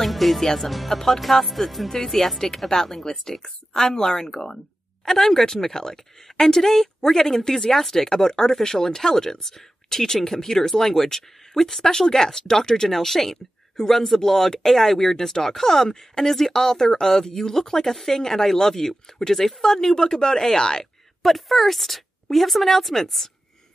Lingthusiasm, a podcast that's enthusiastic about linguistics. I'm Lauren Gawne. And I'm Gretchen McCulloch. And today we're getting enthusiastic about artificial intelligence, teaching computers language, with special guest Dr. Janelle Shane, who runs the blog AIWeirdness.com and is the author of You Look Like a Thing and I Love You, which is a fun new book about AI. But first, we have some announcements.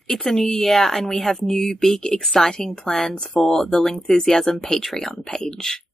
It's a new year and we have new big exciting plans for the Lingthusiasm Patreon page.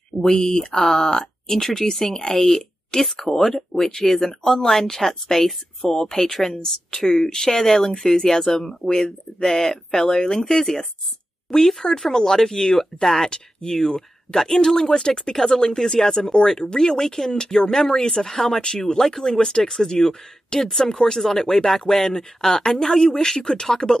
We are introducing a Discord, which is an online chat space for patrons to share their enthusiasm with their fellow Lingthusiasts. We've heard from a lot of you that you got into linguistics because of Lingthusiasm, or it reawakened your memories of how much you like linguistics because you did some courses on it way back when, uh, and now you wish you could talk about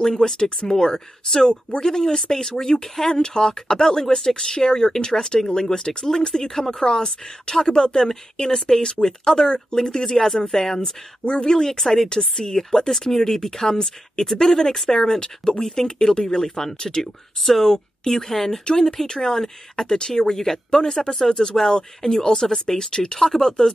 linguistics more. So we're giving you a space where you can talk about linguistics, share your interesting linguistics links that you come across, talk about them in a space with other Lingthusiasm fans. We're really excited to see what this community becomes. It's a bit of an experiment, but we think it'll be really fun to do. So you can join the Patreon at the tier where you get bonus episodes as well, and you also have a space to talk about those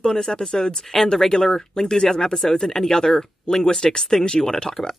bonus episodes and the regular Lingthusiasm episodes and any other linguistics things you want to talk about.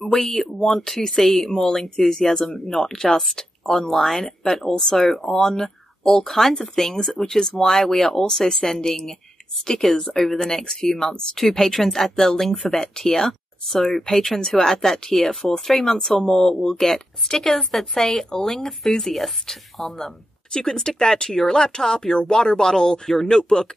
We want to see more Lingthusiasm not just online, but also on all kinds of things, which is why we are also sending stickers over the next few months to patrons at the Lingphabet tier. So patrons who are at that tier for three months or more will get stickers that say Lingthusiast on them. So you can stick that to your laptop, your water bottle, your notebook,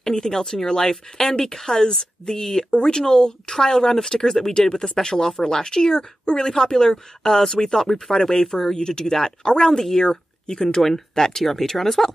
anything else in your life. And because the original trial round of stickers that we did with the special offer last year were really popular, uh, so we thought we'd provide a way for you to do that around the year. You can join that tier on Patreon as well.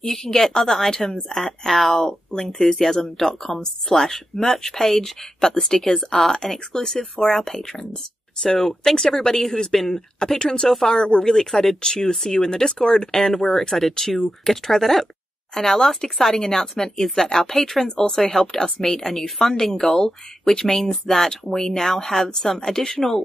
You can get other items at our lingthusiasm.com slash merch page, but the stickers are an exclusive for our patrons. So thanks to everybody who's been a patron so far. We're really excited to see you in the Discord and we're excited to get to try that out. And our last exciting announcement is that our patrons also helped us meet a new funding goal, which means that we now have some additional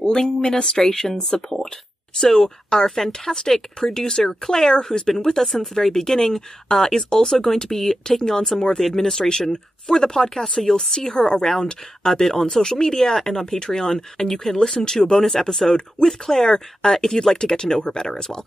Lingministration support. So our fantastic producer Claire, who's been with us since the very beginning, uh, is also going to be taking on some more of the administration for the podcast. So you'll see her around a bit on social media and on Patreon, and you can listen to a bonus episode with Claire uh, if you'd like to get to know her better as well.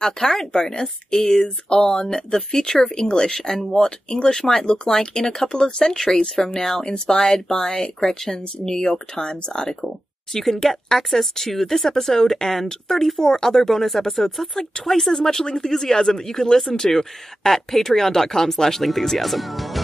Our current bonus is on the future of English and what English might look like in a couple of centuries from now, inspired by Gretchen's New York Times article. So you can get access to this episode and 34 other bonus episodes. That's like twice as much Lingthusiasm that you can listen to at patreon.com slash Lingthusiasm.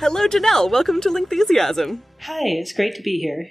Hello, Janelle. Welcome to Lingthusiasm. Hi, it's great to be here.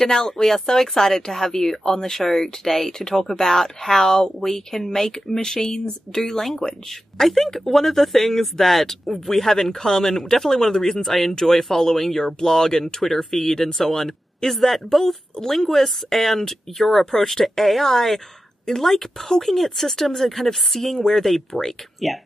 Janelle, we are so excited to have you on the show today to talk about how we can make machines do language. I think one of the things that we have in common, definitely one of the reasons I enjoy following your blog and Twitter feed and so on, is that both linguists and your approach to AI like poking at systems and kind of seeing where they break. Yeah.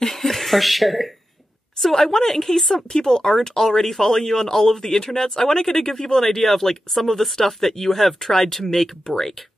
For sure. So I want to, in case some people aren't already following you on all of the internets, I want to kind of give people an idea of like some of the stuff that you have tried to make break.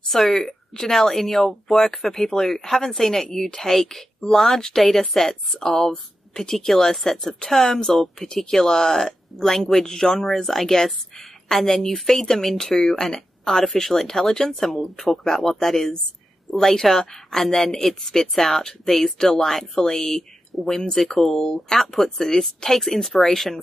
So Janelle, in your work for people who haven't seen it, you take large data sets of particular sets of terms or particular language genres, I guess, and then you feed them into an artificial intelligence, and we'll talk about what that is later, and then it spits out these delightfully whimsical outputs that is takes inspiration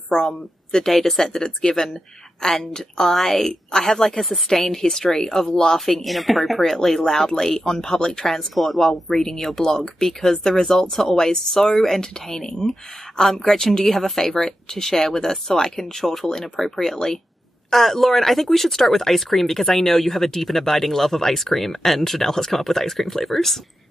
from the data set that it's given and I I have like a sustained history of laughing inappropriately loudly on public transport while reading your blog because the results are always so entertaining. Um, Gretchen, do you have a favorite to share with us so I can chortle inappropriately? Uh, Lauren, I think we should start with ice cream because I know you have a deep and abiding love of ice cream, and Janelle has come up with ice cream flavors.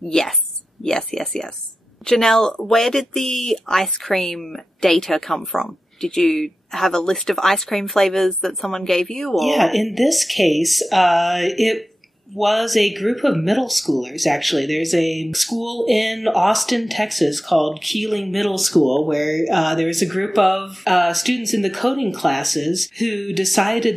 Yes, yes, yes, yes. Janelle, where did the ice cream data come from? Did you have a list of ice cream flavors that someone gave you? Or? Yeah, in this case, uh, it was a group of middle schoolers, actually. There's a school in Austin, Texas called Kealing Middle School where uh, there was a group of uh, students in the coding classes who decided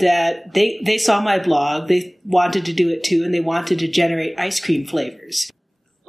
that they, they saw my blog, they wanted to do it too, and they wanted to generate ice cream flavors.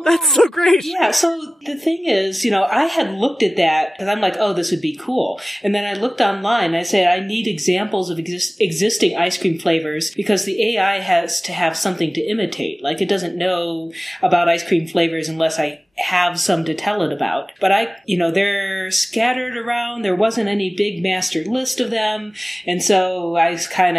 That's so great. Yeah, so the thing is, you know, I had looked at that because I'm like, oh, this would be cool. And then I looked online. I said, I need examples of exist- existing ice cream flavors because the AI has to have something to imitate. Like, it doesn't know about ice cream flavors unless I have some to tell it about. But I, you know, they're scattered around. There wasn't any big master list of them. And so I kind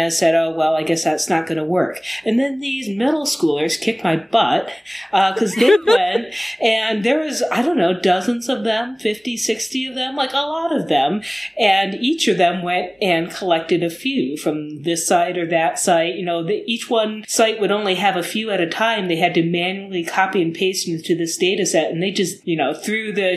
of said, oh, well, I guess that's not going to work. And then these middle schoolers kicked my butt because uh, they went and there was, I don't know, dozens of them, 50, 60 of them, like a lot of them. And each of them went and collected a few from this site or that site. You know, the, each one site would only have a few at a time. They had to manually copy and paste into this data set and they just, you know, through the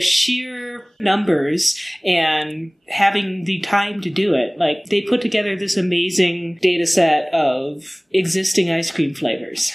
sheer numbers and having the time to do it, like they put together this amazing data set of existing ice cream flavors.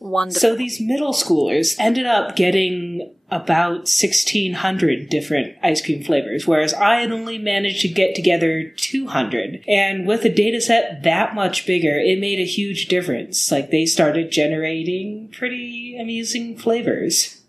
Wonderful. So these middle schoolers ended up getting about 1600 different ice cream flavors, whereas I had only managed to get together 200. And with a data set that much bigger, it made a huge difference. Like they started generating pretty amusing flavors.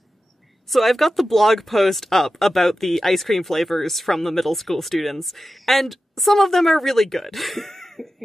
So I've got the blog post up about the ice cream flavors from the middle school students, and some of them are really good.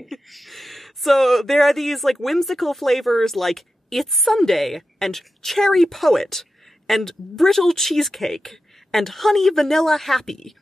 so there are these like whimsical flavors like It's Sunday and Cherry Poet and Brittle Cheesecake and Honey Vanilla Happy.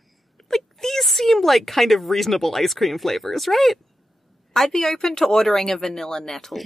Like these seem like kind of reasonable ice cream flavors, right? I'd be open to ordering a vanilla nettle.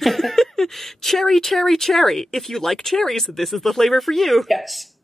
cherry, cherry, cherry. If you like cherries, this is the flavor for you. Yes.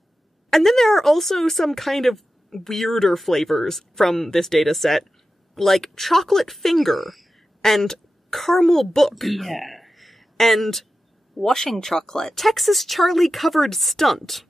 And then there are also some kind of weirder flavors from this data set, like chocolate finger and caramel book. Yeah. And washing chocolate. Texas Charlie covered stunt.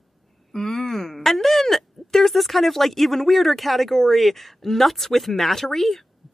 Mm. And then there's this kind of like even weirder category, nuts with mattery,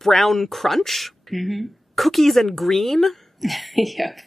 brown crunch, mm-hmm. cookies and green. yeah.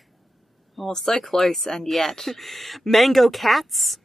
Oh, so close and yet. Mango cats.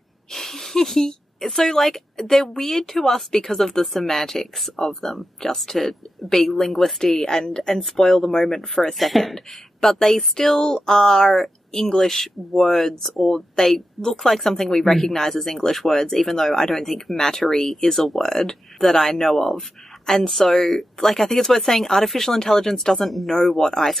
so like they're weird to us because of the semantics of them just to be linguisty and and spoil the moment for a second. But they still are english words or they look like something we hmm. recognize as english words even though i don't think mattery is a word that i know of and so, like, I think it's worth saying artificial intelligence doesn't know what ice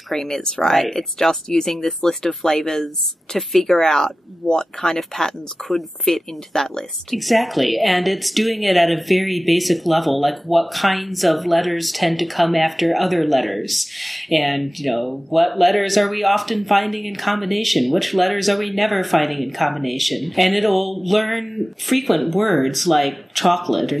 cream is, right? Right. It's just using this list of flavors to figure out what kind of patterns could fit into that list. Exactly. And it's doing it at a very basic level, like what kinds of letters tend to come after other letters. And, you know, what letters are we often finding in combination? Which letters are we never finding in combination? And it'll learn frequent words like chocolate or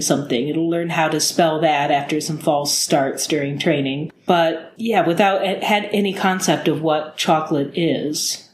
something. It'll learn how to spell that after some false starts during training. But yeah, without it had any concept of what chocolate is.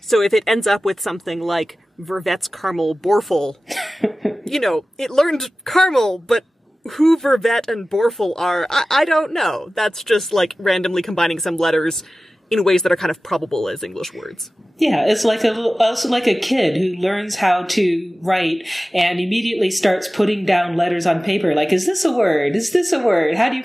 So if it ends up with something like Vervet's caramel Borful, you know, it learned caramel, but who Vervet and Borful are, I, I don't know. That's just like randomly combining some letters in ways that are kind of probable as English words. Yeah, it's like a little- uh, also like a kid who learns how to write and immediately starts putting down letters on paper. Like, is this a word? Is this a word? How do you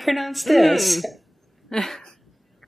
pronounce hmm. this?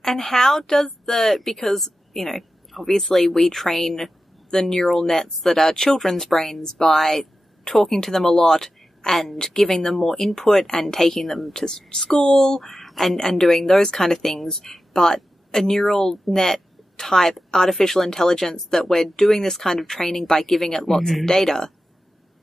And how does the, because, you know, obviously we train the neural nets that are children's brains by talking to them a lot and giving them more input and taking them to school and, and doing those kind of things. But a neural net type artificial intelligence that we're doing this kind of training by giving it lots of mm-hmm. data,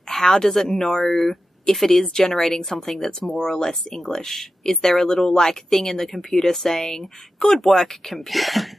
how does it know if it is generating something that's more or less English? Is there a little like thing in the computer saying, good work, computer?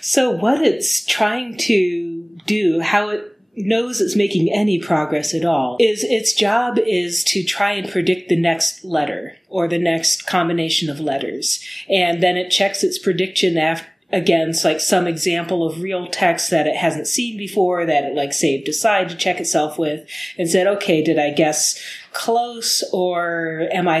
So what it's trying to do, how it knows it's making any progress at all, is its job is to try and predict the next letter or the next combination of letters. And then it checks its prediction af- against like some example of real text that it hasn't seen before that it like saved aside to check itself with and said, okay, did I guess close or am I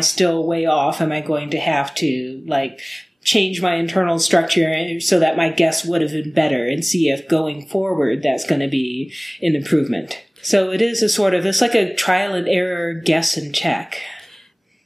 still way off? Am I going to have to like change my internal structure so that my guess would have been better and see if going forward that's going to be an improvement. So it is a sort of, it's like a trial and error guess and check.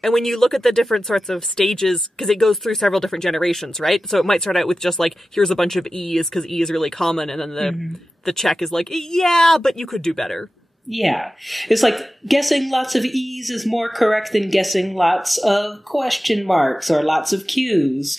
And when you look at the different sorts of stages, because it goes through several different generations, right? So it might start out with just like, here's a bunch of E's, because E is really common, and then the, mm-hmm. the check is like, yeah, but you could do better. Yeah. It's like guessing lots of E's is more correct than guessing lots of question marks or lots of Q's.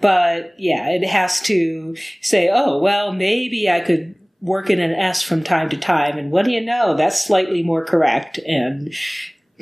But yeah, it has to say, oh, well, maybe I could work in an S from time to time. And what do you know? That's slightly more correct and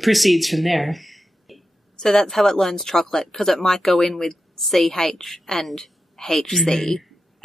proceeds from there. So that's how it learns chocolate because it might go in with CH and HC. Mm-hmm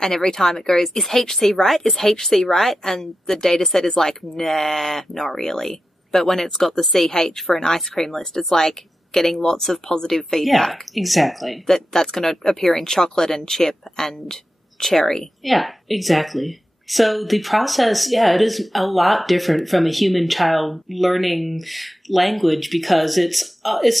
and every time it goes, is HC right? Is HC right? And the data set is like, nah, not really. But when it's got the CH for an ice cream list, it's like getting lots of positive feedback. Yeah, exactly. That that's going to appear in chocolate and chip and cherry. Yeah, exactly. So the process, yeah, it is a lot different from a human child learning language because it's uh, it's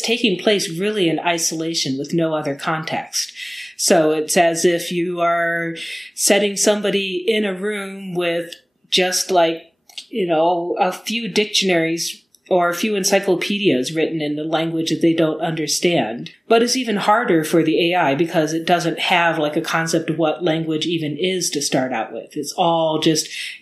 taking place really in isolation with no other context. So it's as if you are setting somebody in a room with just like, you know, a few dictionaries or a few encyclopedias written in the language that they don't understand. But it's even harder for the AI because it doesn't have like a concept of what language even is to start out with. It's all just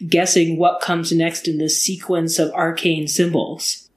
guessing what comes next in this sequence of arcane symbols.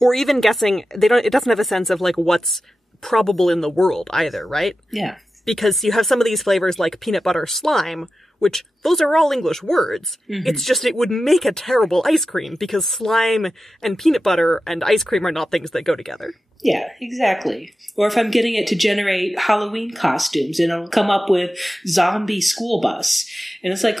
Or even guessing, they don't, it doesn't have a sense of like what's probable in the world either, right? Yeah because you have some of these flavors like peanut butter slime, which those are all English words. Mm-hmm. It's just it would make a terrible ice cream because slime and peanut butter and ice cream are not things that go together. Yeah, exactly. Or if I'm getting it to generate Halloween costumes and it'll come up with zombie school bus. And it's like,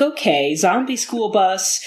okay, zombie school bus,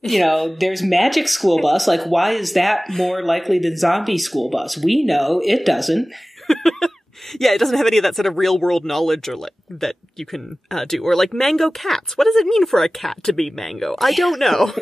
you know, there's magic school bus. Like, why is that more likely than zombie school bus? We know it doesn't. yeah, it doesn't have any of that sort of real world knowledge or like that you can uh, do. Or like mango cats. What does it mean for a cat to be mango? I don't know.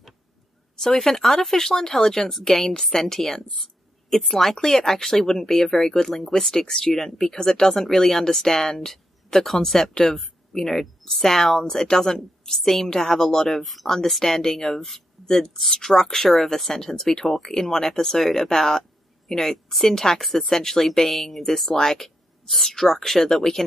so if an artificial intelligence gained sentience, it's likely it actually wouldn't be a very good linguistics student because it doesn't really understand the concept of, you know, sounds. It doesn't seem to have a lot of understanding of the structure of a sentence. We talk in one episode about you know, syntax essentially being this like structure that we can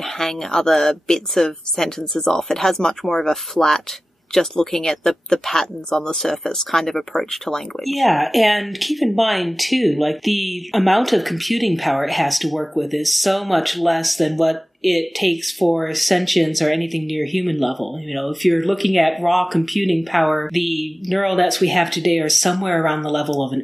hang other bits of sentences off. It has much more of a flat, just looking at the, the patterns on the surface kind of approach to language. Yeah, and keep in mind too, like the amount of computing power it has to work with is so much less than what it takes for sentience or anything near human level. You know, if you're looking at raw computing power, the neural nets we have today are somewhere around the level of an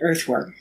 earthworm.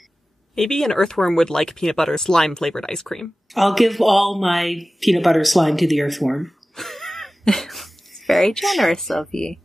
Maybe an earthworm would like peanut butter slime flavored ice cream. I'll give all my peanut butter slime to the earthworm. Very generous of you.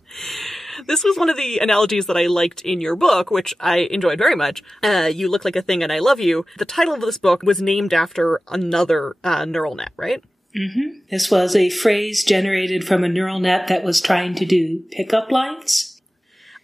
This was one of the analogies that I liked in your book, which I enjoyed very much. Uh, you look like a thing and I love you. The title of this book was named after another uh, neural net, right? Mm-hmm. This was a phrase generated from a neural net that was trying to do pickup lines.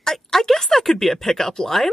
I, I guess that could be a pickup line.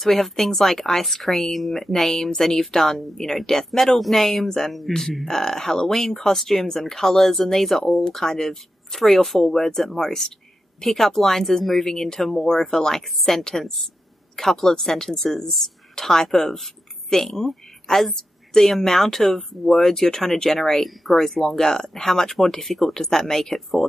So we have things like ice cream names, and you've done, you know, death metal names and mm-hmm. uh, Halloween costumes and colors, and these are all kind of three or four words at most. Pickup lines is moving into more of a like sentence, couple of sentences type of thing. As the amount of words you're trying to generate grows longer, how much more difficult does that make it for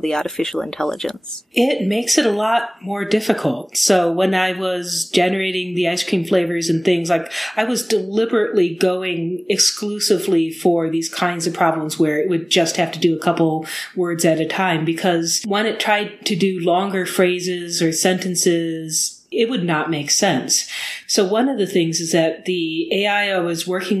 the artificial intelligence? It makes it a lot more difficult. So when I was generating the ice cream flavors and things, like I was deliberately going exclusively for these kinds of problems where it would just have to do a couple words at a time because when it tried to do longer phrases or sentences, it would not make sense. So one of the things is that the AI I was working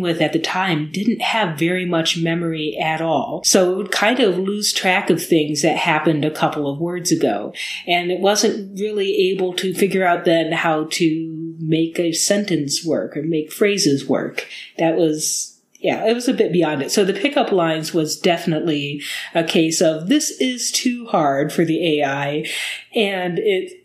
with at the time didn't have very much memory at all. So it would kind of lose track of things that happened a couple of words ago. And it wasn't really able to figure out then how to make a sentence work or make phrases work. That was yeah, it was a bit beyond it. So the pickup lines was definitely a case of this is too hard for the AI and it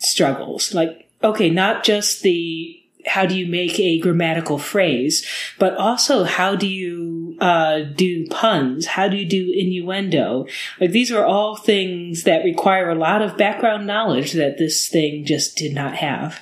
struggles. Like okay, not just the how do you make a grammatical phrase, but also how do you uh, do puns? How do you do innuendo? Like these are all things that require a lot of background knowledge that this thing just did not have.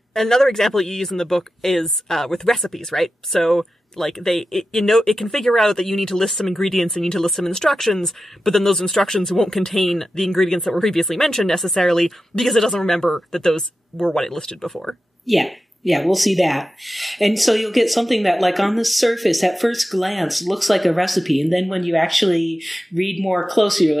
Another example you use in the book is uh, with recipes, right? So like they it, you know it can figure out that you need to list some ingredients and you need to list some instructions but then those instructions won't contain the ingredients that were previously mentioned necessarily because it doesn't remember that those were what it listed before Yeah. Yeah, we'll see that. And so you'll get something that, like, on the surface, at first glance, looks like a recipe. And then when you actually read more closely, you're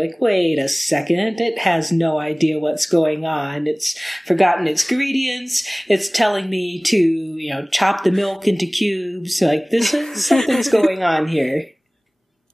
like, wait a second, it has no idea what's going on. It's forgotten its ingredients. It's telling me to, you know, chop the milk into cubes. Like, this is something's going on here.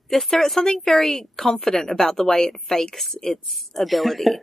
There's there- something very confident about the way it fakes its ability.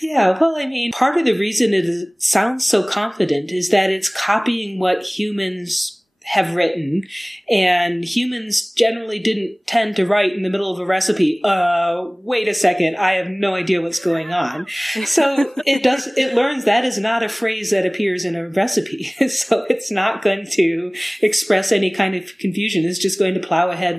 Yeah, well, I mean, part of the reason it sounds so confident is that it's copying what humans have written, and humans generally didn't tend to write in the middle of a recipe, uh, wait a second, I have no idea what's going on. So it does, it learns that is not a phrase that appears in a recipe. so it's not going to express any kind of confusion. It's just going to plow ahead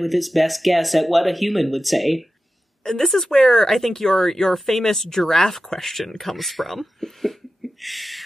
with its best guess at what a human would say. and this is where i think your your famous giraffe question comes from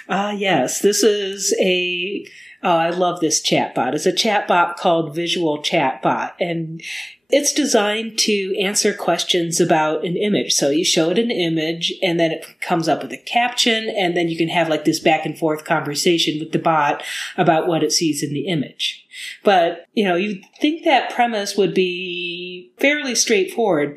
Ah, yes. This is a. Oh, I love this chatbot. It's a chatbot called Visual Chatbot, and it's designed to answer questions about an image. So you show it an image, and then it comes up with a caption, and then you can have like this back and forth conversation with the bot about what it sees in the image. But, you know, you'd think that premise would be fairly straightforward,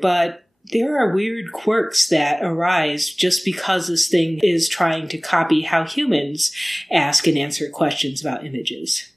but there are weird quirks that arise just because this thing is trying to copy how humans ask and answer questions about images.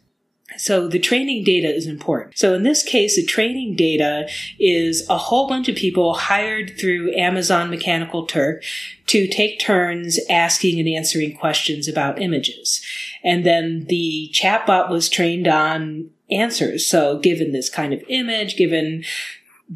So the training data is important. So in this case, the training data is a whole bunch of people hired through Amazon Mechanical Turk to take turns asking and answering questions about images. And then the chatbot was trained on answers. So given this kind of image, given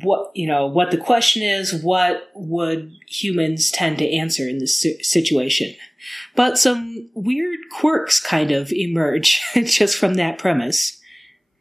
what you know what the question is what would humans tend to answer in this situation but some weird quirks kind of emerge just from that premise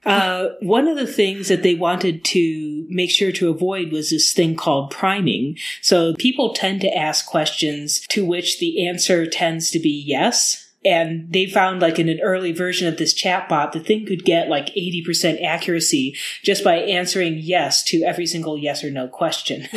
uh, one of the things that they wanted to make sure to avoid was this thing called priming. So people tend to ask questions to which the answer tends to be yes. And they found like in an early version of this chatbot, the thing could get like 80% accuracy just by answering yes to every single yes or no question.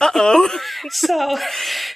uh-oh so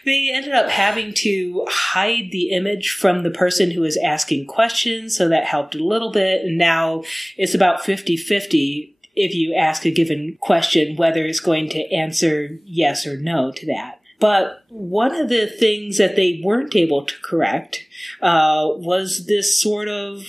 they ended up having to hide the image from the person who was asking questions. So that helped a little bit. And now it's about 50 50 if you ask a given question, whether it's going to answer yes or no to that. But one of the things that they weren't able to correct uh, was this sort of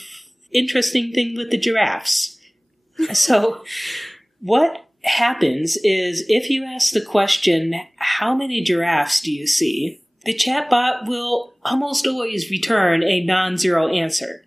interesting thing with the giraffes. So, what happens is if you ask the question, How many giraffes do you see? the chatbot will almost always return a non zero answer.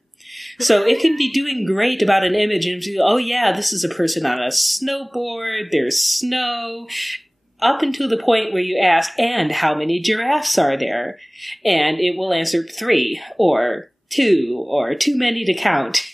So it can be doing great about an image and be, oh yeah, this is a person on a snowboard, there's snow, up until the point where you ask, and how many giraffes are there? And it will answer three, or two, or too many to count.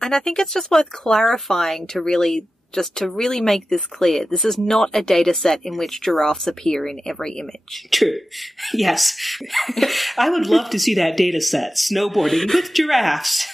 and I think it's just worth clarifying to really just to really make this clear. This is not a data set in which giraffes appear in every image. True. Yes. I would love to see that data set, snowboarding with giraffes.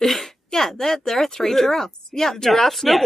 Yeah, there, there are three giraffes. Yeah. giraffe yeah.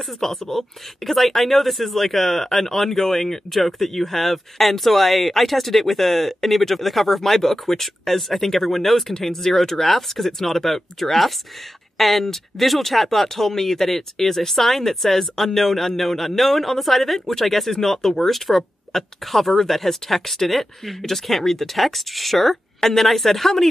This is possible because I, I know this is like a an ongoing joke that you have, and so I I tested it with a an image of the cover of my book, which, as I think everyone knows, contains zero giraffes because it's not about giraffes. And Visual Chatbot told me that it is a sign that says unknown, unknown, unknown on the side of it, which I guess is not the worst for a, a cover that has text in it. Mm-hmm. You just can't read the text, sure. And then I said, how many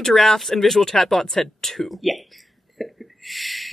giraffes? And Visual Chatbot said two. Yeah.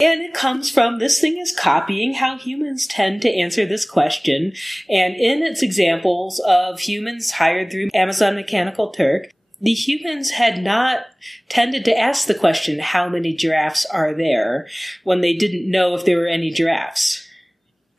and it comes from this thing is copying how humans tend to answer this question. And in its examples of humans hired through Amazon Mechanical Turk, the humans had not tended to ask the question, how many giraffes are there, when they didn't know if there were any giraffes.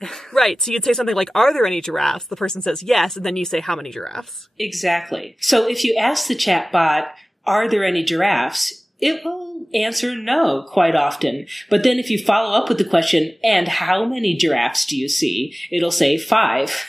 Right. So you'd say something like, are there any giraffes? The person says yes, and then you say, how many giraffes? Exactly. So if you ask the chatbot, are there any giraffes? It will answer no quite often. But then if you follow up with the question, and how many giraffes do you see? It'll say five.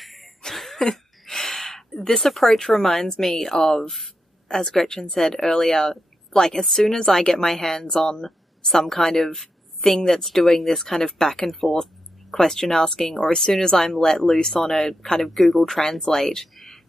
this approach reminds me of, as Gretchen said earlier, like as soon as I get my hands on some kind of thing that's doing this kind of back and forth question asking, or as soon as I'm let loose on a kind of Google Translate,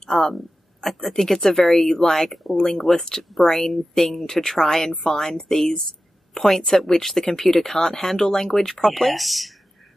um, I, th- I think it's a very like linguist brain thing to try and find these points at which the computer can't handle language properly. Yes.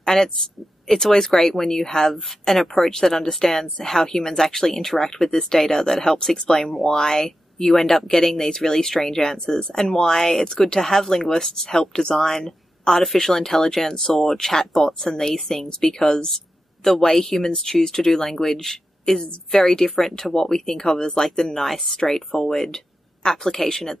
And it's it's always great when you have an approach that understands how humans actually interact with this data that helps explain why you end up getting these really strange answers and why it's good to have linguists help design artificial intelligence or chatbots and these things because the way humans choose to do language is very different to what we think of as like the nice, straightforward application at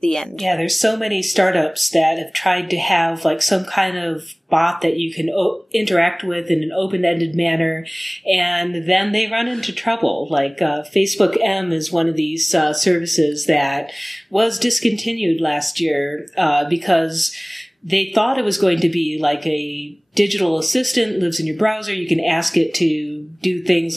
the end. Yeah, there's so many startups that have tried to have like some kind of bot that you can o- interact with in an open-ended manner, and then they run into trouble. Like uh, Facebook M is one of these uh, services that was discontinued last year uh, because they thought it was going to be like a digital assistant lives in your browser. You can ask it to do things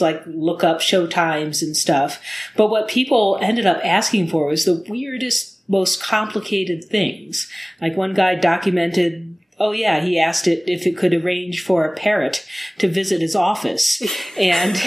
like look up show times and stuff. But what people ended up asking for was the weirdest, most complicated things. Like one guy documented Oh yeah, he asked it if it could arrange for a parrot to visit his office, and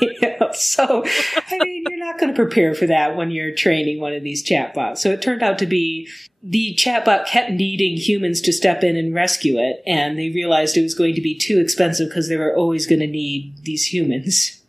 you know, so I mean, you're not going to prepare for that when you're training one of these chatbots. So it turned out to be the chatbot kept needing humans to step in and rescue it, and they realized it was going to be too expensive because they were always going to need these humans.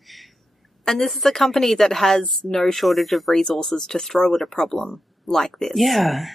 And this is a company that has no shortage of resources to throw at a problem like this. Yeah.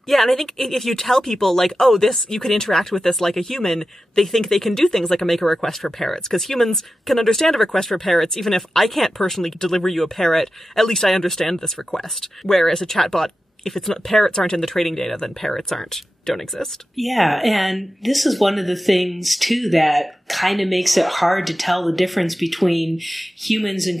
Yeah, and I think if you tell people like, oh, this, you can interact with this like a human, they think they can do things like a make a request for parrots. Cause humans can understand a request for parrots, even if I can't personally deliver you a parrot, at least I understand this request. Whereas a chatbot, if it's not, parrots aren't in the training data, then parrots aren't, don't exist. Yeah, and this is one of the things too that kind of makes it hard to tell the difference between humans and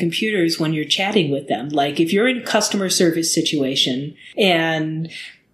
computers when you're chatting with them. Like if you're in a customer service situation and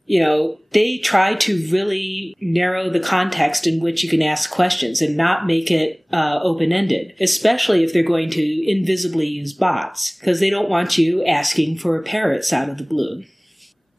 you know, they try to really narrow the context in which you can ask questions and not make it uh, open ended, especially if they're going to invisibly use bots, because they don't want you asking for parrots out of the blue.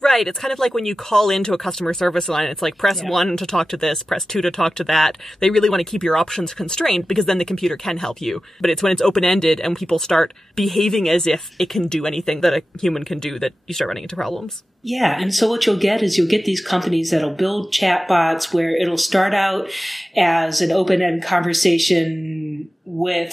Right. It's kind of like when you call into a customer service line, it's like press Yeah. one to talk to this, press two to talk to that. They really want to keep your options constrained because then the computer can help you. But it's when it's open ended and people start behaving as if it can do anything that a human can do that you start running into problems. Yeah, and so what you'll get is you'll get these companies that'll build chatbots where it'll start out as an open-ended conversation with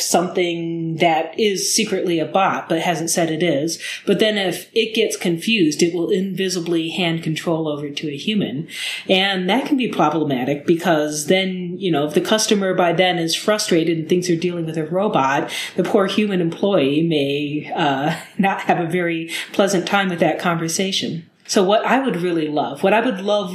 something that is secretly a bot but hasn't said it is. But then if it gets confused, it will invisibly hand control over to a human. And that can be problematic because then, you know, if the customer by then is frustrated and thinks they're dealing with a robot, the poor human employee may uh, not have a very pleasant time with that conversation. So what I would really love, what I would love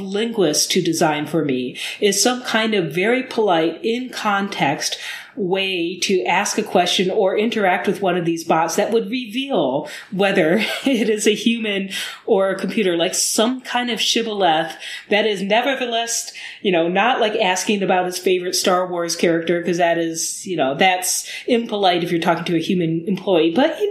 linguists to design for me is some kind of very polite, in context way to ask a question or interact with one of these bots that would reveal whether it is a human or a computer, like some kind of shibboleth that is nevertheless, you know, not like asking about his favorite Star Wars character, because that is, you know, that's impolite if you're talking to a human employee, but, you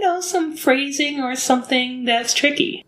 know, some phrasing or something that's tricky.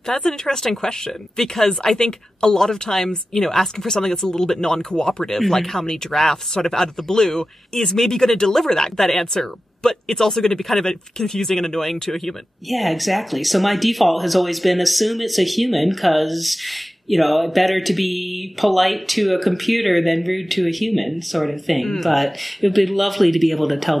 That's an interesting question because I think a lot of times, you know, asking for something that's a little bit non-cooperative, mm-hmm. like how many giraffes sort of out of the blue is maybe going to deliver that, that answer. But it's also going to be kind of confusing and annoying to a human. Yeah, exactly. So my default has always been assume it's a human because, you know, better to be polite to a computer than rude to a human sort of thing. Mm. But it would be lovely to be able to tell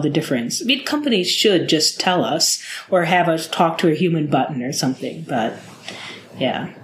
the difference. I mean, companies should just tell us or have us talk to a human button or something. But yeah.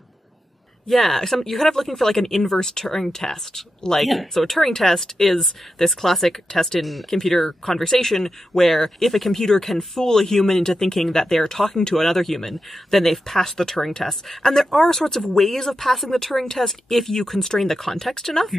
Yeah, some, you're kind of looking for like an inverse Turing test. Like, Yeah. so a Turing test is this classic test in computer conversation where if a computer can fool a human into thinking that they're talking to another human, then they've passed the Turing test. And there are sorts of ways of passing the Turing test if you constrain the context enough.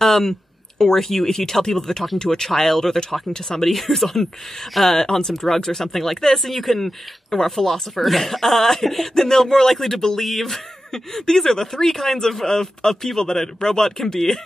Um, or if you if you tell people that they're talking to a child or they're talking to somebody who's on uh, on some drugs or something like this, and you can or a philosopher, uh, then they're more likely to believe These are the three kinds of, of, of people that a robot can be.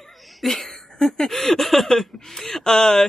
uh,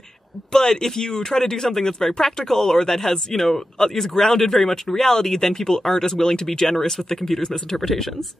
but if you try to do something that's very practical or that has, you know, is grounded very much in reality, then people aren't as willing to be generous with the computer's misinterpretations.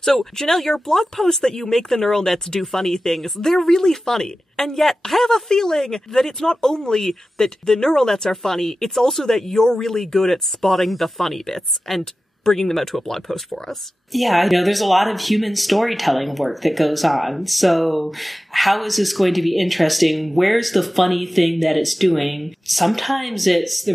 So, Janelle, your blog posts that you make the neural nets do funny things, they're really funny. And yet, I have a feeling that it's not only that the neural nets are funny, it's also that you're really good at spotting the funny bits and bringing them out to a blog post for us. Yeah, you know, there's a lot of human storytelling work that goes on. So how is this going to be interesting? Where's the funny thing that it's doing? Sometimes it's the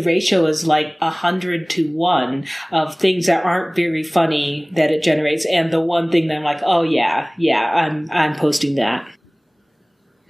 ratio is like a hundred to one of things that aren't very funny that it generates. And the one thing that I'm like, oh yeah, yeah, I'm, I'm posting that.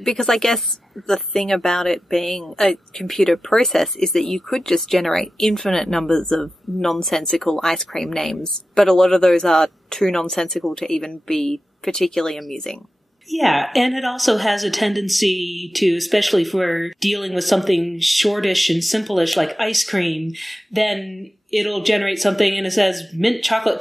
Because I guess the thing about it being a computer process is that you could just generate infinite numbers of nonsensical ice cream names, but a lot of those are too nonsensical to even be particularly amusing. Yeah, and it also has a tendency to, especially if we're dealing with something shortish and simplish like ice cream, then it'll generate something and it says mint chocolate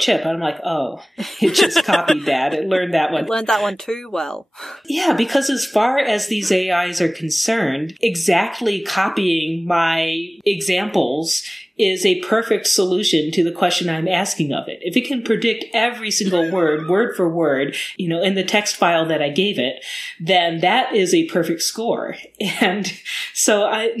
chip. And I'm like, oh, it just copied that. It learned that one. Learned that one too well. Yeah, because as far as these AIs are concerned, exactly copying my examples is a perfect solution to the question I'm asking of it. If it can predict every single word, word for word, you know, in the text file that I gave it, then that is a perfect score. And so I,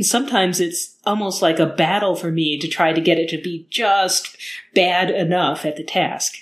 sometimes it's almost like a battle for me to try to get it to be just bad enough at the task.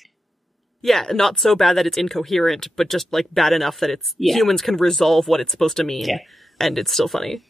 Yeah, not so bad that it's incoherent, but just like bad enough that it's Yeah. humans can resolve what it's supposed to mean, Yeah. and it's still funny.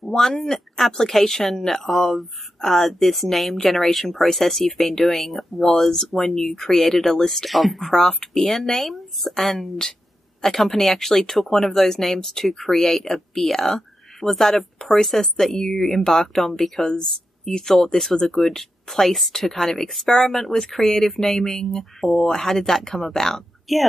One application of uh, this name generation process you've been doing was when you created a list of craft beer names, and a company actually took one of those names to create a beer. Was that a process that you embarked on because you thought this was a good place to kind of experiment with creative naming, or how did that come about? Yeah,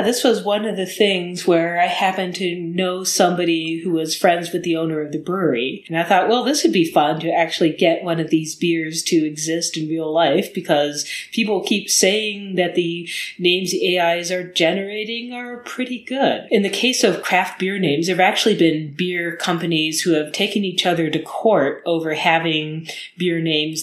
this was one of the things where I happened to know somebody who was friends with the owner of the brewery. And I thought, well, this would be fun to actually get one of these beers to exist in real life because people keep saying that the names the AIs are generating are pretty good. In the case of craft beer names, there have actually been beer companies who have taken each other to court over having beer names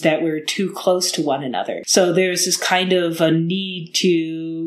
that were too close to one another. So there's this kind of a need to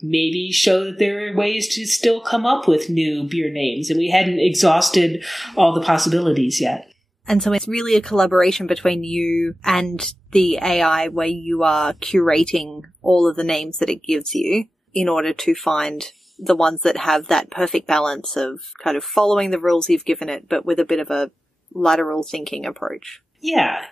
maybe show that there are ways to still come up with new beer names and we hadn't exhausted all the possibilities yet. And so it's really a collaboration between you and the AI where you are curating all of the names that it gives you in order to find the ones that have that perfect balance of kind of following the rules you've given it, but with a bit of a lateral thinking approach. Yeah,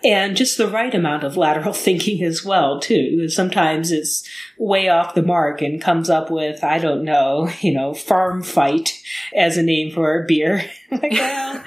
and just the right amount of lateral thinking as well, too. Sometimes it's way off the mark and comes up with, I don't know, you know, farm fight as a name for a beer. like, well,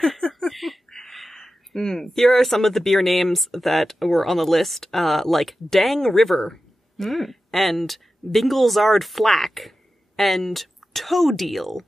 Mm. Here are some of the beer names that were on the list, uh, like Dang River, Mm. and Binglesard Flack, and Toe Deal,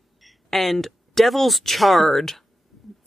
and Devil's Chard.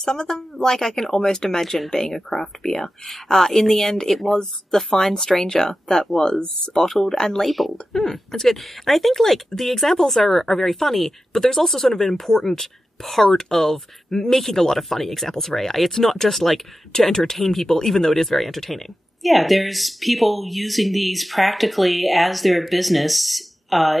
Some of them, like I can almost imagine being a craft beer. Uh, in the end, it was the Fine Stranger that was bottled and labeled. Hmm, that's good. And I think like the examples are are very funny, but there's also sort of an important part of making a lot of funny examples for AI. It's not just like to entertain people, even though it is very entertaining. yeah, there's people using these practically as their business uh,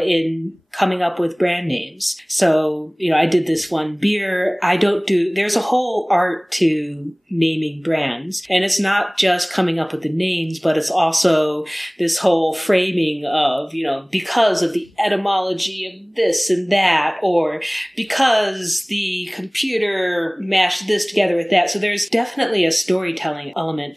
in coming up with brand names. So, you know, I did this one beer. I don't do, there's a whole art to naming brands. And it's not just coming up with the names, but it's also this whole framing of, you know, because of the etymology of this and that, or because the computer mashed this together with that. So there's definitely a storytelling element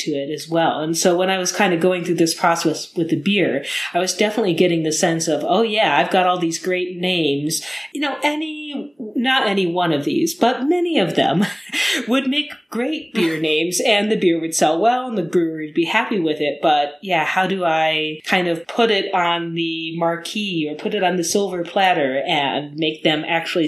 to it as well. And so when I was kind of going through this process with the beer, I was definitely getting the sense of, oh yeah, I've got all these great names. You know, any, not any one of these, but many of them would make great beer names and the beer would sell well and the brewery would be happy with it. But yeah, how do I kind of put it on the marquee or put it on the silver platter and make them actually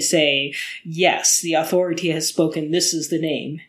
say, yes, the authority has spoken. This is the name.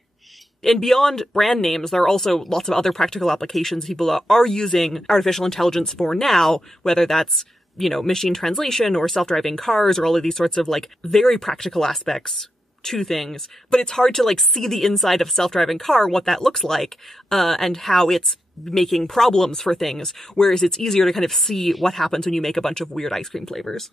And beyond brand names, there are also lots of other practical applications people are- using artificial intelligence for now, whether that's you know, machine translation or self-driving cars or all of these sorts of like very practical aspects to things, but it's hard to like see the inside of a self-driving car, what that looks like, uh, and how it's making problems for things. Whereas it's easier to kind of see what happens when you make a bunch of weird ice cream flavors.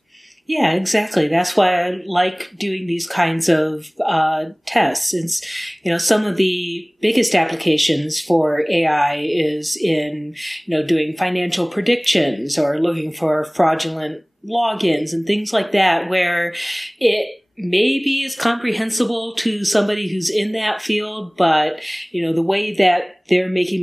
Yeah, exactly. That's why I like doing these kinds of uh, tests. It's you know some of the biggest applications for AI is in you know doing financial predictions or looking for fraudulent logins and things like that, where it maybe is comprehensible to somebody who's in that field, but you know, the way that they're making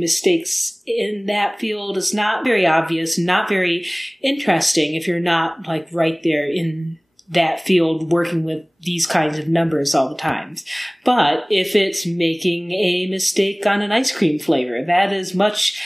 mistakes in that field is not very obvious, not very interesting if you're not like right there in that field working with these kinds of numbers all the time. But if it's making a mistake on an ice cream flavor, that is much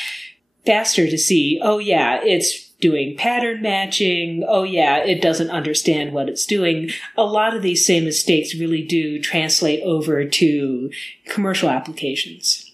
faster to see. Oh yeah, it's doing pattern matching. Oh yeah, it doesn't understand what it's doing. A lot of these same mistakes really do translate over to commercial applications.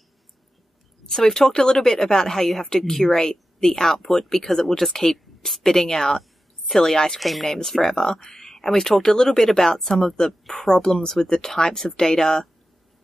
So we've talked a little bit about how you have to curate mm-hmm. the output because it will just keep spitting out silly ice cream names forever. And we've talked a little bit about some of the problems with the types of data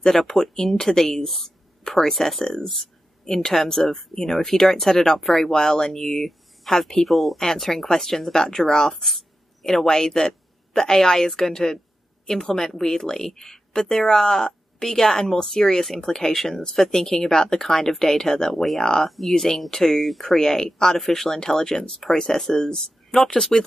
that are put into these processes in terms of, you know, if you don't set it up very well and you have people answering questions about giraffes in a way that the AI is going to implement weirdly. But there are bigger and more serious implications for thinking about the kind of data that we are using to create artificial intelligence processes, not just with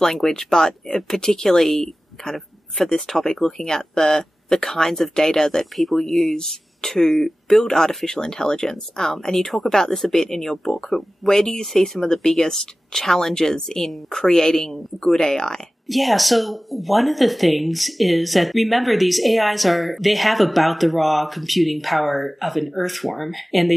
language, but uh, particularly kind of for this topic, looking at the, the kinds of data that people use to build artificial intelligence. Um, and you talk about this a bit in your book. Where do you see some of the biggest challenges in creating good AI? Yeah, so one of the things is that remember these AIs are, they have about the raw computing power of an earthworm, and they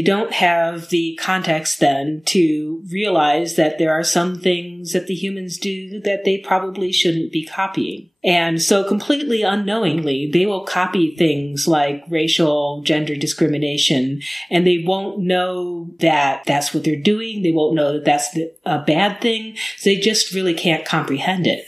don't have the context then to realize that there are some things that the humans do that they probably shouldn't be copying. And so completely unknowingly, they will copy things like racial, gender discrimination, and they won't know that that's what they're doing. They won't know that that's a bad thing. So they just really can't comprehend it.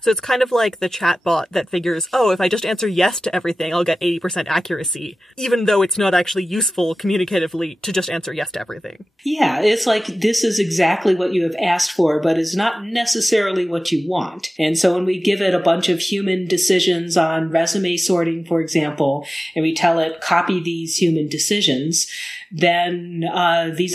So it's kind of like the chatbot that figures, oh, if I just answer yes to everything, I'll get 80% accuracy, even though it's not actually useful communicatively to just answer yes to everything. Yeah, it's like this is exactly what you have asked for, but is not necessarily what you want. And so when we give it a bunch of human decisions on resume sorting, for example, and we tell it copy these human decisions, then uh, these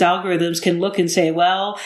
algorithms can look and say, well,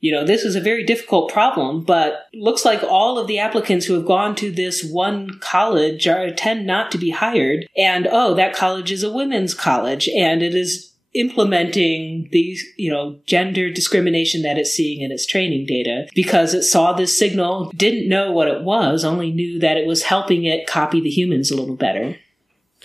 you know, this is a very difficult problem, but looks like all of the applicants who have gone to this one college are, tend not to be hired. And oh, that college is a women's college and it is implementing the, you know, gender discrimination that it's seeing in its training data because it saw this signal, didn't know what it was, only knew that it was helping it copy the humans a little better.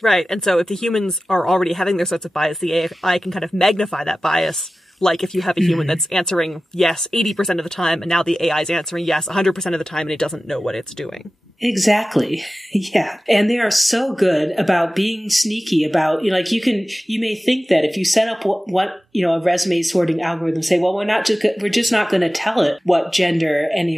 Right. And so if the humans are already having their sorts of bias, the AI can kind of magnify that bias like if you have a human mm-hmm. that's answering yes 80% of the time and now the AI is answering yes 100% of the time and it doesn't know what it's doing. Exactly. Yeah. And they are so good about being sneaky about, you know, like you can, you may think that if you set up what, what you know, a resume sorting algorithm, say, well, we're not just, we're just not going to tell it what gender any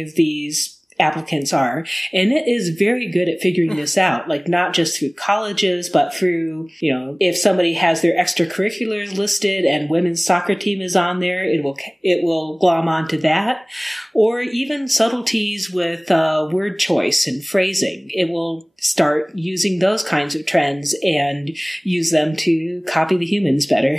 of these applicants are. And it is very good at figuring this out, like not just through colleges, but through, you know, if somebody has their extracurriculars listed and women's soccer team is on there, it will, it will glom onto that. Or even subtleties with uh, word choice and phrasing. It will start using those kinds of trends and use them to copy the humans better.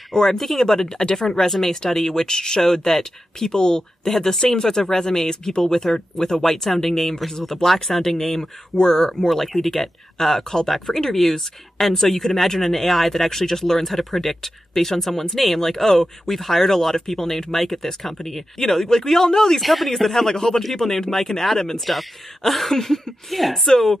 Or I'm thinking about a, a, different resume study which showed that people they had the same sorts of resumes. People with a with a white sounding name versus with a black sounding name were more likely to get uh, called back for interviews. And so you could imagine an AI that actually just learns how to predict based on someone's name, like, oh, we've hired a lot of people named Mike at this company. You know, like we all know these companies that have like a whole bunch of people named Mike and Adam and stuff. Um, yeah. So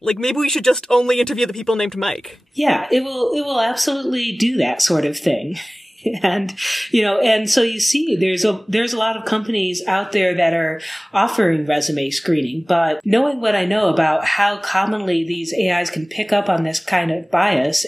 like maybe we should just only interview the people named Mike. Yeah, it will it will absolutely do that sort of thing. and you know and so you see there's a there's a lot of companies out there that are offering resume screening but knowing what i know about how commonly these ais can pick up on this kind of bias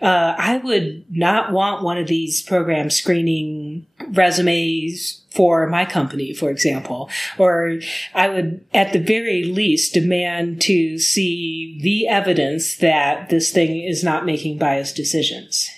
uh, i would not want one of these programs screening resumes for my company, for example. Or I would, at the very least, demand to see the evidence that this thing is not making biased decisions.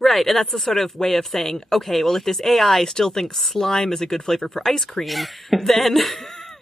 Right, and that's the sort of way of saying, okay, well, if this AI still thinks slime is a good flavor for ice cream, then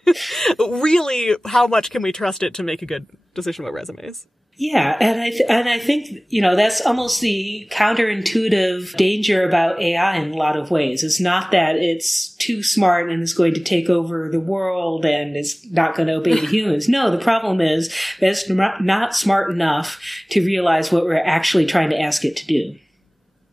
really, how much can we trust it to make a good decision about resumes? Yeah, and I th- and I think you know that's almost the counterintuitive danger about AI in a lot of ways. It's not that it's too smart and is going to take over the world and it's not going to obey the humans. No, the problem is that it's not smart enough to realize what we're actually trying to ask it to do.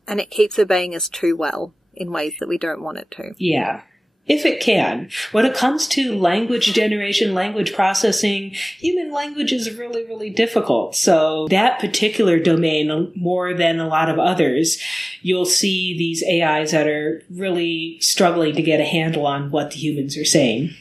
And it keeps obeying us too well in ways that we don't want it to. Yeah if it can. When it comes to language generation, language processing, human language is really, really difficult. So that particular domain, more than a lot of others, you'll see these AIs that are really struggling to get a handle on what the humans are saying.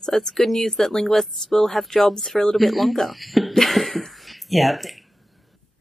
So it's good news that linguists will have jobs for a little bit mm-hmm. longer. yeah.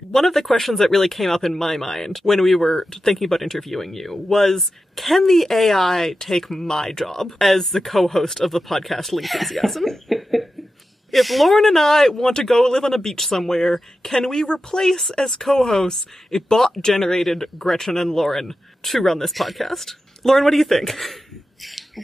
One of the questions that really came up in my mind when we were thinking about interviewing you was, can the AI take my job as the co-host of the podcast Lingthusiasm? if Lauren and I want to go live on a beach somewhere, can we replace as co-hosts a bot-generated Gretchen and Lauren to run this podcast? Lauren, what do you think?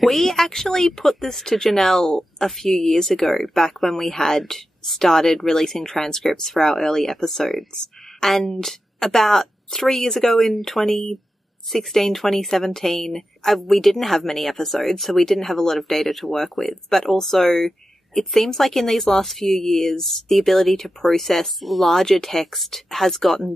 we actually put this to Janelle a few years ago, back when we had started releasing transcripts for our early episodes. And about three years ago in 2016, 2017, uh, we didn't have many episodes, so we didn't have a lot of data to work with, but also it seems like in these last few years, the ability to process larger text has gotten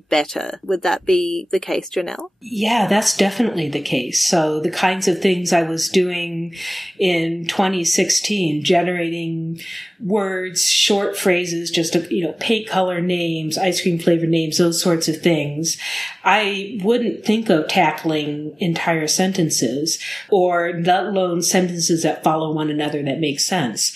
better. Would that be the case, Janelle? Yeah, that's definitely the case. So the kinds of things I was doing in 2016, generating words, short phrases, just, you know, paint color names, ice cream flavor names, those sorts of things. I wouldn't think of tackling entire sentences or let alone sentences that follow one another that make sense.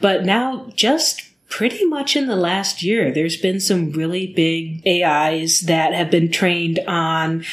But now just pretty much in the last year, there's been some really big AIs that have been trained on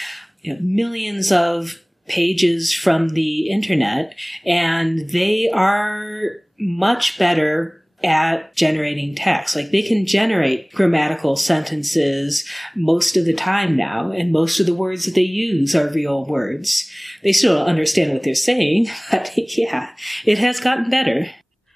you know, millions of pages from the internet and they are much better at generating text. Like they can generate grammatical sentences most of the time now, and most of the words that they use are real words. They still don't understand what they're saying, but yeah, it has gotten better.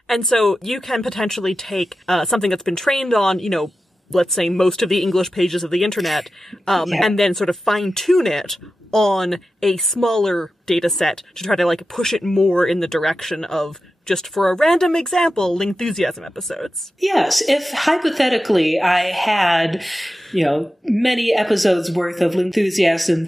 And so you can potentially take uh, something that's been trained on, you know, let's say most of the English pages of the internet, um, yeah. and then sort of fine tune it on a smaller data set to try to like push it more in the direction of just for a random example, Lingthusiasm episodes. Yes, if hypothetically I had, you know, many episodes worth of Lingthusiasm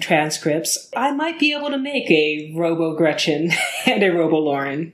transcripts, I might be able to make a Robo Gretchen and a Robo Lauren.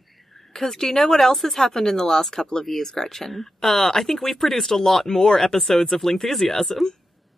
Because do you know what else has happened in the last couple of years, Gretchen? Uh, I think we've produced a lot more episodes of Lingthusiasm.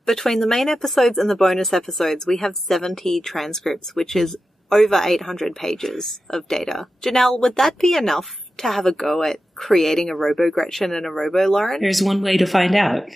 Between the main episodes and the bonus episodes, we have 70 transcripts, which is over 800 pages of data. Janelle, would that be enough to have a go at creating a Robo Gretchen and a Robo Lauren? There's one way to find out.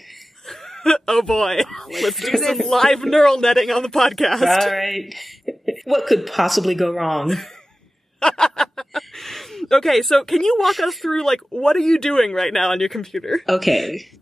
oh boy. Ah, let's do some live neural netting on the podcast. All right. what could possibly go wrong? okay, so can you walk us through like what are you doing right now on your computer? Okay.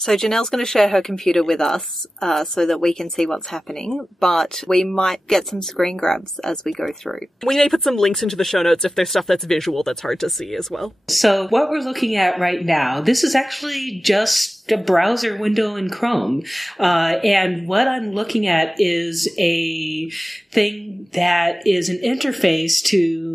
So Janelle's going to share her computer with us uh, so that we can see what's happening, but we might get some screen grabs as we go through. We may put some links into the show notes if there's stuff that's visual that's hard to see as well. So what we're looking at right now, this is actually just a browser window in Chrome. Uh, and what I'm looking at is a thing that is an interface to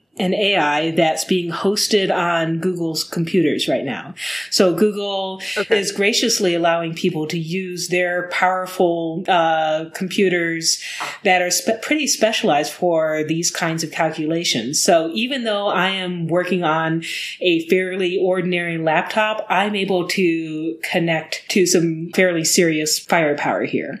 an AI that's being hosted on Google's computers right now. So Google okay. is graciously allowing people to use their powerful uh, computers that are spe- pretty specialized for these kinds of calculations. So even though I am working on a fairly ordinary laptop, I'm able to connect to some fairly serious firepower here.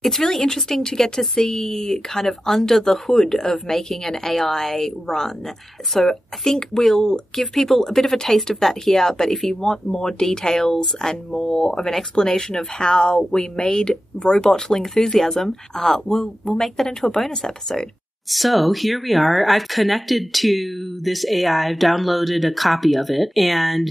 It's really interesting to get to see kind of under the hood of making an AI run. So I think we'll give people a bit of a taste of that here, but if you want more details and more of an explanation of how we made robot enthusiasm, uh, we'll, we'll make that into a bonus episode. So here we are. I've connected to this AI. I've downloaded a copy of it. And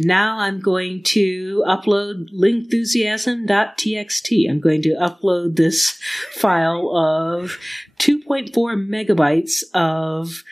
now I'm going to upload lingthusiasm.txt. I'm going to upload this file of 2.4 megabytes of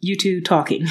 you two talking.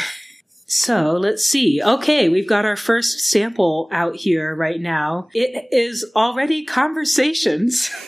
So let's see. Okay, we've got our first sample out here right now. It is already conversations.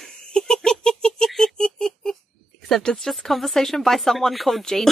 Except it's just conversation by someone called Gina.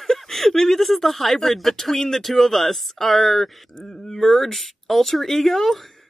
Maybe this is the hybrid between the two of us, our merged alter ego.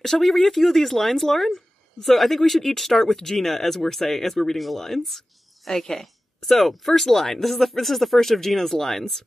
Shall we read a few of these lines, Lauren? So I think we should each start with Gina as we're saying as we're reading the lines. Okay. So first line. This is the this is the first of Gina's lines.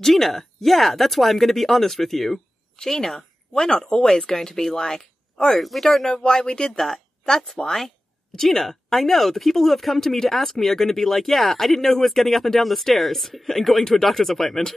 Gina, yeah, that's why I'm going to be honest with you. Gina, we're not always going to be like, oh, we don't know why we did that. That's why. Gina, I know, the people who have come to me to ask me are going to be like, yeah, I didn't know who was getting up and down the stairs and going to a doctor's appointment.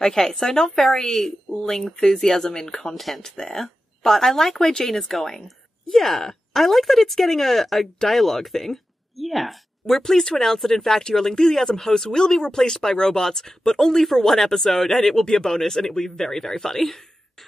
Okay, so not very enthusiasm in content there. But I like where Gina's going. Yeah, I like that it's getting a, a dialogue thing. Yeah. We're pleased to announce that in fact your Lingthusiasm host will be replaced by robots, but only for one episode, and it will be a bonus, and it will be very, very funny.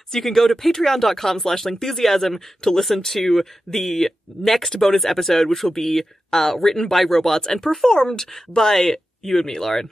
So you can go to patreon.com slash lingthusiasm to listen to the next bonus episode, which will be uh, written by robots and performed by you and me, Lauren.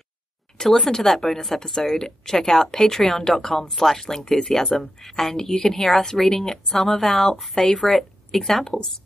To listen to that bonus episode, check out patreon.com slash lingthusiasm, and you can hear us reading some of our favorite examples.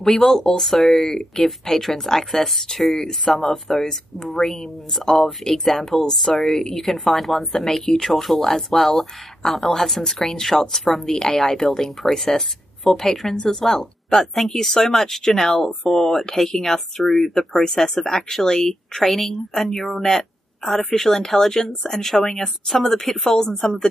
We will also give patrons access to some of those reams of examples, so you can find ones that make you chortle as well. Um, we'll have some screenshots from the AI building process for patrons as well. But thank you so much, Janelle, for taking us through the process of actually training a neural net artificial intelligence and showing us some of the pitfalls and some of the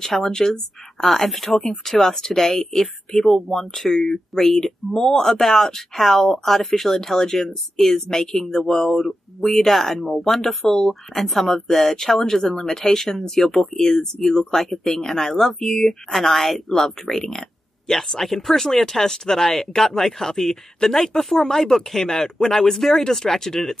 challenges, uh, and for talking to us today. If people want to read more about how artificial intelligence is making the world weirder and more wonderful, and some of the challenges and limitations, your book is You Look Like a Thing and I Love You, and I loved reading it. Yes, I can personally attest that I got my copy the night before my book came out when I was very distracted and it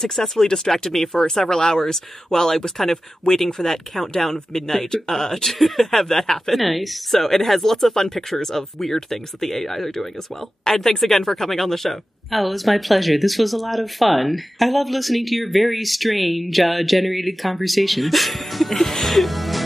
successfully distracted me for several hours while I was kind of waiting for that countdown of midnight uh, to have that happen. Nice. So it has lots of fun pictures of weird things that the AI are doing as well. And thanks again for coming on the show. Oh, it was my pleasure. This was a lot of fun. I love listening to your very strange uh, generated conversations.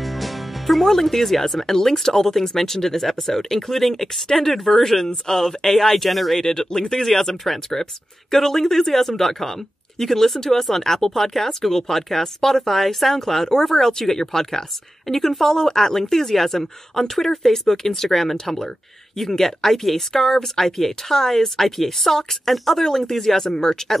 For more Lingthusiasm and links to all the things mentioned in this episode, including extended versions of AI generated Lingthusiasm transcripts, go to lingthusiasm.com. You can listen to us on Apple Podcasts, Google Podcasts, Spotify, SoundCloud, or wherever else you get your podcasts. And you can follow at Lingthusiasm on Twitter, Facebook, Instagram, and Tumblr. You can get IPA scarves, IPA ties, IPA socks, and other Lingthusiasm merch at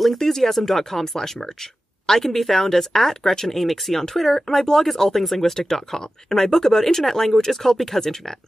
lingthusiasm.com slash merch. I can be found as at Gretchen A. McC on Twitter, and my blog is allthingslinguistic.com. And my book about internet language is called Because Internet.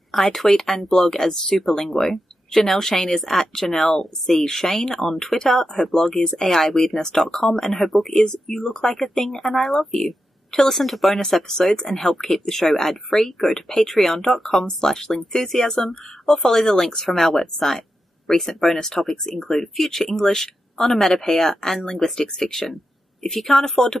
I tweet and blog as Superlinguo. Janelle Shane is at Janelle C. Shane on Twitter. Her blog is aiweirdness.com and her book is You Look Like a Thing and I Love You. To listen to bonus episodes and help keep the show ad free, go to patreon.com slash lingthusiasm or follow the links from our website. Recent bonus topics include future English, onomatopoeia, and linguistics fiction. If you can't afford to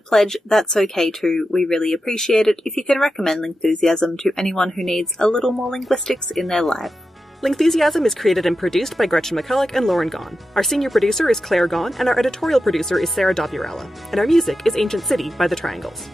pledge, that's okay too. We really appreciate it if you can recommend Lingthusiasm to anyone who needs a little more linguistics in their life. Lingthusiasm is created and produced by Gretchen McCulloch and Lauren Gawne. Our senior producer is Claire Gawne, and our editorial producer is Sarah Dopierala. And our music is Ancient City by The Triangles.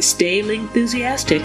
Stay enthusiastic.